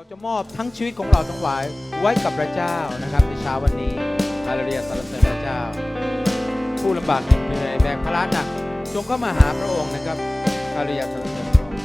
เราจะมอบทั้งชีวิตของเราทั้งหลายไว้กับพระเจ้านะครับในเช้าวันนี้ฮาเลลูยาสรรเสริญพระเจ้า ผู้ลำบากเหนื่อยแบกภาระหนักจงเข้ามาหาพระองค์นะครับฮาเลลูยาสรรเสริญพระองค์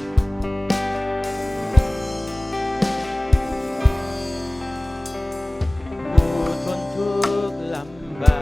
ผู้ทนทุกข์ลำบา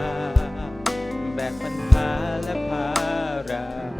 กแบกปัญหาและภาระ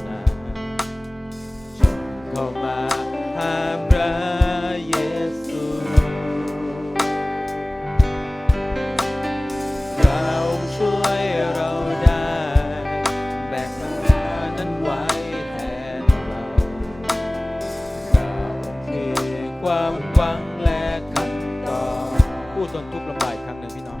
ความหวังและคำตอบผู้ทนทุกข์ลำบากอีกครั้งหนึ่งพี่น้อง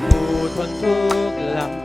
ผู้ทนทุกข์ลำ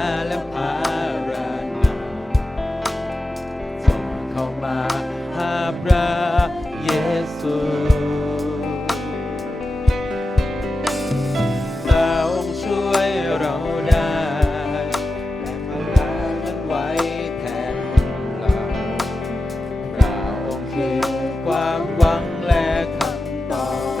คือความหวังและคำตอบ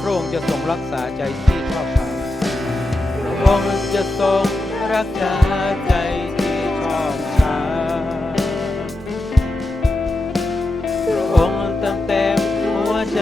พระองค์จะทรงรักษาใจที่ชอบธรรมพระองค์จะทรงรักษาใจที่ชอบธรรมพระองค์เติมเต็มหัวใจ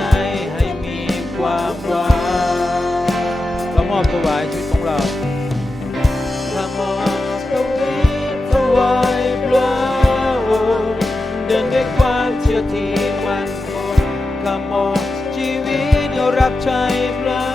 ให้มีความหวังเรามอบถวายชีวิต ที่มันคงขมอบชีวิตรับใช้พระ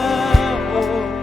องค์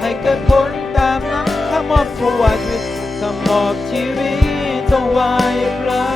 ให้เกิดผลตามนั้นขมอบถวายชีวิตขมอบชีวิตถวายพระ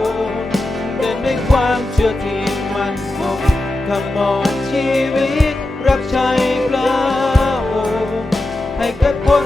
องค์เดินด้วยความเชื่อที่มันคงขมอบชีวิตรับใช้พระองค์ให้เกิดผล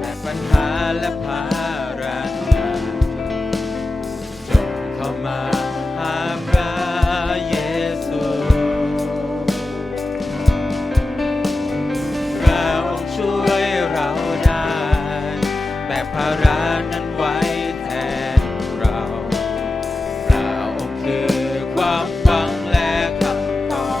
คือความหวังและคำตอบ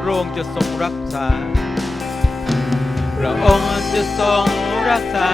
พระองค์จะทรงรักษา พระองค์จะทรงรักษา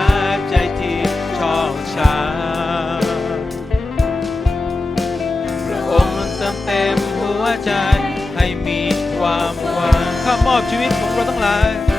ใจที่ชอกช้ำพระองค์เติมเต็มหัวใจให้มีความหวังข้ามอบชีวิตของเราทั้งหลาย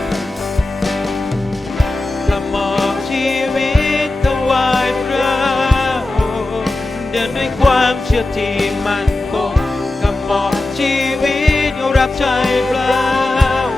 ความเชื่อที่มั่นคงคำบอกชีวิตรับใช้พระ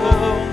องค์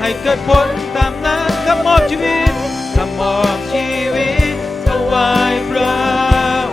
ให้เกิดผลตามนั้นขมอบชีวิตขมอบชีวิตถวายพระ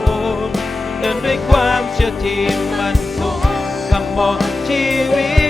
องค์เดินด้วยความเชื่อที่มันคงขมอบชีวิต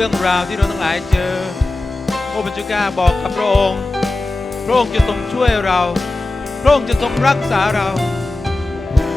เรื่องราวที่เราทั้งหลายเจอโอ้พระเจ้าข้าบอกกับพระองค์ พระองค์จะทรงช่วยเรา พระองค์จะทรงรักษาเรา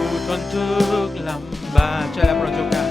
ผู้ทนทุกข์ลำบากใช่แล้วพระเจ้าค่ะ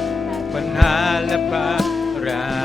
ปัญหาและภาระ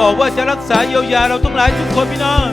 บอกว่าจะรักษาเยียวยาเราทั้งหลายทุกคนพี่น้อง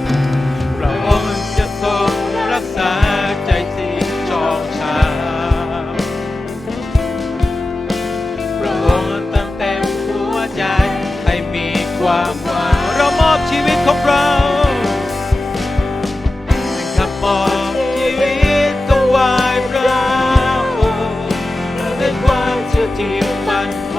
พระองค์จะทรงรักษาใจที่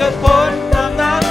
ก็พ้นความนัก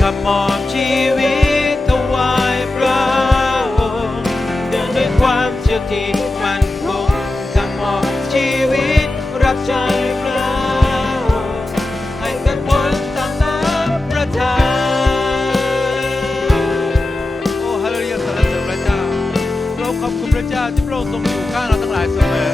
กับมอบชีวิตถวายพระองค์เดินด้วยความเชื่อที่มั่นคงขับหมอบชีวิตรับใช้พระองค์ให้เกิดผลตามน้ำพระทัยโอ้ฮาเลลยารรเสริเจ้าเราขอบคุณพระเจ้าที่พระองค์ทรงอยู่ข้างเราทั้งหลายเสมอ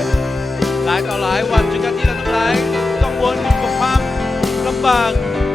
หลายต่อหลายวันจนกระทั่งเราทั้งหลายกังวลกับความำบาก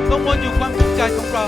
กังวนอยู่ความทุกข์ใจของเรา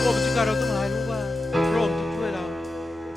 โอ้พระเจ้าเราต้องหายรู้ว่าพระองค์จะช่วยเรา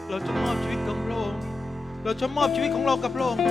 เราจะมอบชีวิตของพระองค์เราจะมอบชีวิตของเรากับพระองค์